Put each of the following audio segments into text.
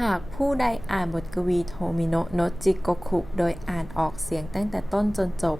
หากผู้ใดอ่านบทกวีโทมิโนะ โนะจิโกคุ โดยอ่านออกเสียงตั้งแต่ต้นจนจบ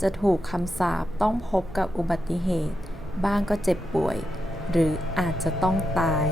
จะถูกคำสาปต้องพบกับอุบัติเหตุ บ้างก็เจ็บป่วย หรืออาจจะต้องตาย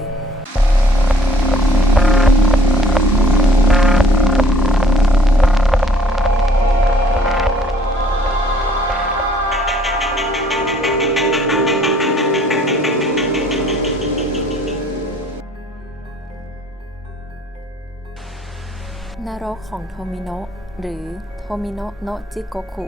ของโทมิโนะหรือโทมิโนะโนจิโกคุ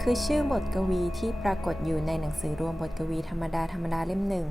คือชื่อบทกวีที่ปรากฏอยู่ในหนังสือรวมบทกวีธรรมดาธรรมดาเล่มหนึ่ง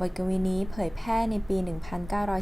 บทกวีนี้เผยแพร่ในปี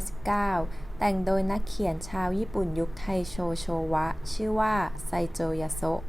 1919 แต่งโดยนักเขียนชาวญี่ปุ่นยุคไทโชโชวะ ชื่อว่าไซโจยาโซะ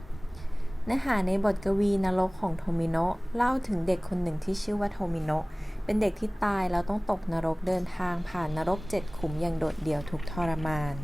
เนื้อหาในบทกวีนรกของโทมิโนะเล่าถึงเด็กคนหนึ่งที่ชื่อว่าโทมิโนะเป็นเด็กที่ตายแล้วต้องตกนรกเดินทางผ่านนรกเจ็ดขุมอย่างโดดเดี่ยวทุกทรมาน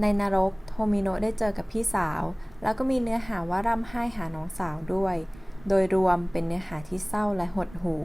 ในนรกโทมิโนะได้เจอกับพี่สาว แล้วก็มีเนื้อหาว่าร่ำไห้หาน้องสาวด้วย โดยรวมเป็นเนื้อหาที่เศร้าและหดหู่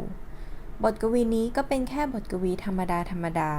บทกวีนี้ก็เป็นแค่บทกวีธรรมดาธรรมดา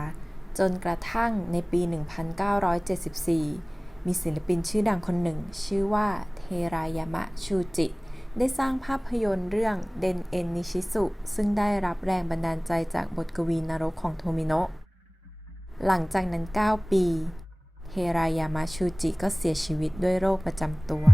จนกระทั่งในปี 1974 มีศิลปินชื่อดังคนหนึ่ง ชื่อว่าเทรายามะชูจิ ได้สร้างภาพยนตร์เรื่องเดนเอ็นนิชิสุซึ่งได้รับแรงบันดาลใจจากบทกวีนรกของโทมิโนะ หลังจากนั้น 9 ปี เทรายามะชูจิก็เสียชีวิตด้วยโรคประจำตัว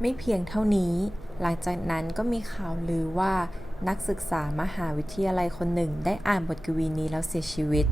ไม่เพียงเท่านี้ หลังจากนั้นก็มีข่าวลือว่านักศึกษามหาวิทยาลัยคนหนึ่งได้อ่านบทกวีนี้แล้วเสียชีวิต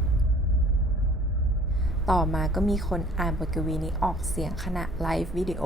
ต่อมาก็มีคนอ่านบทกวีนี้ออกเสียงขณะไลฟ์วิดีโอ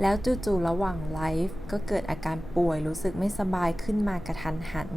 แล้วจู่ๆระหว่างไลฟ์ก็เกิดอาการป่วยรู้สึกไม่สบายขึ้นมากระทันหัน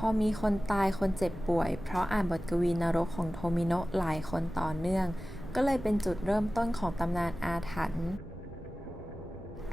พอมีคนตายคนเจ็บป่วย เพราะอ่านบทกวีนรกของโทมิโนะหลายคนต่อเนื่อง ก็เลยเป็นจุดเริ่มต้นของตำนานอาถรรพ์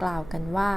กล่าวกันว่า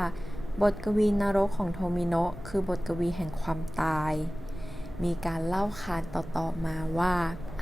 บทกวีนรกของโทมิโนะคือบทกวีแห่งความตาย มีการเล่าขานต่อๆมาว่า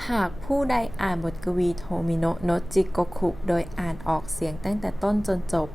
หากผู้ใดอ่านบทกวีโทมิโนะโนจิโกคุโดยอ่านออกเสียงตั้งแต่ต้นจนจบ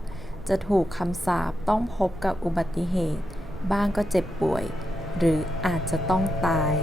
จะถูกคำสาปต้องพบกับอุบัติเหตุ บ้างก็เจ็บป่วย หรืออาจจะต้องตาย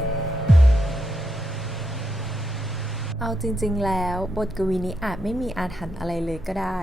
เอาจริงๆแล้วบทกวีนี้อาจไม่มีอาถรรพ์อะไรเลยก็ได้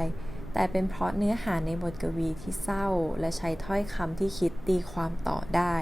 แต่เป็นเพราะเนื้อหาในบทกวีที่เศร้า และใช้ถ้อยคำที่คิดตีความต่อได้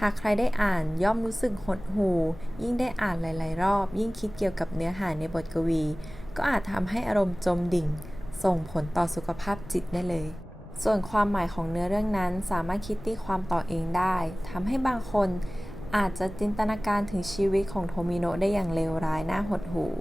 หากใครได้อ่านย่อมรู้สึกหดหู่ ยิ่งได้อ่านหลาย ๆ รอบ ยิ่งคิดเกี่ยวกับเนื้อหาในบทกวี ก็อาจทำให้อารมณ์จมดิ่ง ส่งผลต่อสุขภาพจิตได้เลย ส่วนความหมายของเนื้อเรื่องนั้นสามารถคิดตีความต่อเองได้ทำให้บางคนอาจจะจินตนาการถึงชีวิตของโทมิโนะได้อย่างเลวร้ายน่าหดหู่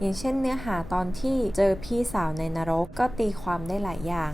อย่างเช่นเนื้อหาตอนที่เจอพี่สาวในนรกก็ตีความได้หลายอย่าง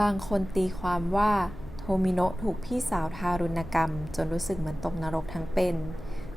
บางคนตีความว่าโทมิโนะถูกพี่สาวทารุณกรรม จนรู้สึกเหมือนตกนรกทั้งเป็น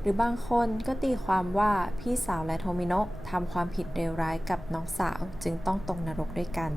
หรือบางคนก็ตีความว่าพี่สาวและโทมิโนะทำความผิดเลวร้ายกับน้องสาวจึงต้องตกนรกด้วยกัน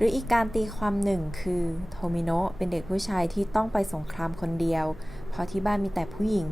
หรืออีกการตีความหนึ่งคือโทมิโนะเป็นเด็กผู้ชายที่ต้องไปสงครามคนเดียว เพราะที่บ้านมีแต่ผู้หญิง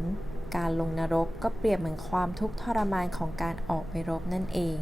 การลงนรกก็เปรียบเหมือนความทุกข์ทรมานของการออกไปรบนั่นเอง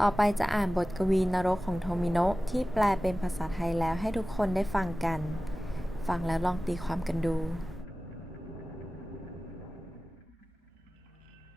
ต่อไปจะอ่านบทกวีนรกของโทมิโนะที่แปลเป็นภาษาไทยแล้วให้ทุกคนได้ฟังกัน ฟังแล้วลองตีความกันดู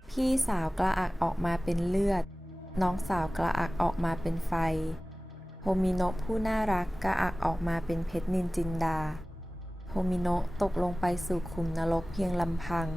พี่สาวกระอักออกมาเป็นเลือด น้องสาวกระอักออกมาเป็นไฟ มิโนะผู้น่ารักกระอักออกมาเป็นเพชรนินจินดา โฮมิโนะตกลงไปสู่ขุมนรกเพียงลำพัง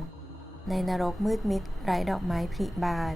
ในนรกมืดมิดไร้ดอกไม้ผลิบาน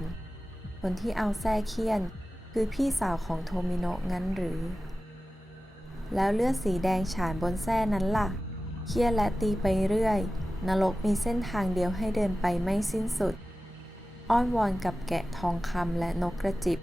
คนที่เอาแส้เคี่ยน คือพี่สาวของโทมิโนะงั้นหรือ แล้วเลือดสีแดงฉานบนแส้นั้นล่ะ เคี่ยนและตีไปเรื่อย นรกมีเส้นทางเดียวให้เดินไปไม่สิ้นสุด อ้อนวอนกับแกะทองคำและนกกระจิบ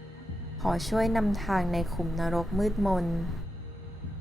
ขอช่วยนำทางในขุมนรกมืดมน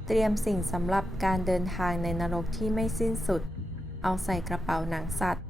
เตรียมสิ่งสำหรับการเดินทางในนรกที่ไม่สิ้นสุด เอาใส่กระเป๋าหนังสัตว์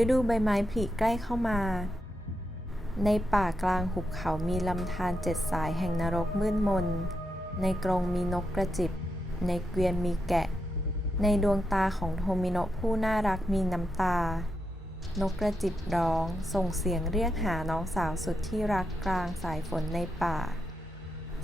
ฤดูใบไม้ผลิใกล้เข้ามา ในป่ากลางหุบเขามีลำธารเจ็ดสายแห่งนรกมืดมน ในกรงมีนกกระจิบ ในเกวียนมีแกะ ในดวงตาของโทมิโนะผู้น่ารักมีน้ำตา นกกระจิบร้อง ส่งเสียงเรียกหาน้องสาวสุดที่รักกลางสายฝนในป่า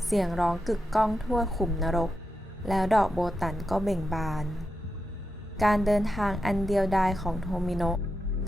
เสียงร้องกึกก้องทั่วขุมนรก แล้วดอกโบตันก็เบ่งบาน การเดินทางอันเดียวดายของโทมิโนะ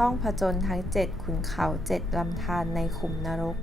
ต้องผจญทั้งเจ็ดขุนเขาเจ็ดลำธารในขุมนรก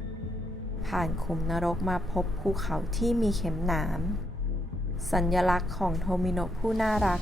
ผ่านขุมนรกมาพบภูเขาที่มีเข็มหนาม สัญลักษณ์ของโทมิโนะผู้น่ารัก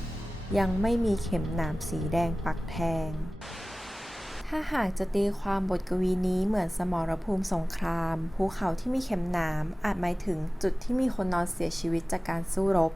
ยังไม่มีเข็มหนามสีแดงปักแทง ถ้าหากจะตีความบทกวีนี้เหมือนสมรภูมิสงคราม ภูเขาที่มีเข็มหนามอาจหมายถึงจุดที่มีคนนอนเสียชีวิตจากการสู้รบ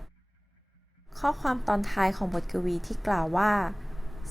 ข้อความตอนท้ายของบทกวีที่กล่าวว่า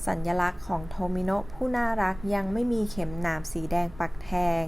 สัญลักษณ์ของโทมิโนะผู้น่ารักยังไม่มีเข็มหนามสีแดงปักแทง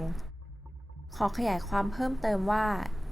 ขอขยายความเพิ่มเติมว่า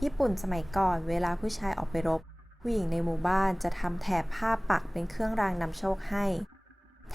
ญี่ปุ่นสมัยก่อนเวลาผู้ชายออกไปรบ ผู้หญิงในหมู่บ้านจะทำแถบผ้าปักเป็นเครื่องรางนำโชคให้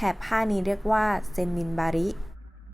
แถบผ้านี้เรียกว่าเซนมินบาริ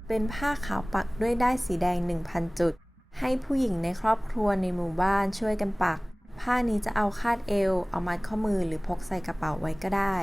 เป็นผ้าขาวปักด้วยได้ายสีแดง 1,000 จุด ให้ผู้หญิงในครอบครัวในหมู่บ้านช่วยกันปัก ผ้านี้จะเอาคาดเอว เอามัดข้อมือหรือพกใส่กระเป๋าไว้ก็ได้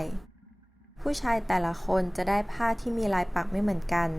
ผู้ชายแต่ละคนจะได้ผ้าที่มีลายปักไม่เหมือนกัน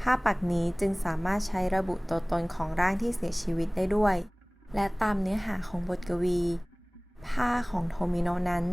ผ้าปักนี้จึงสามารถใช้ระบุตัวตนของร่างที่เสียชีวิตได้ด้วย และตามเนื้อหาของบทกวี ผ้าของโทมิโนนั้น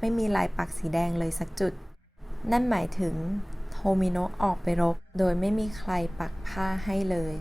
ไม่มีลายปักสีแดงเลยสักจุด นั่นหมายถึงโทมิโนะออกไปรบ โดยไม่มีใครปักผ้าให้เลย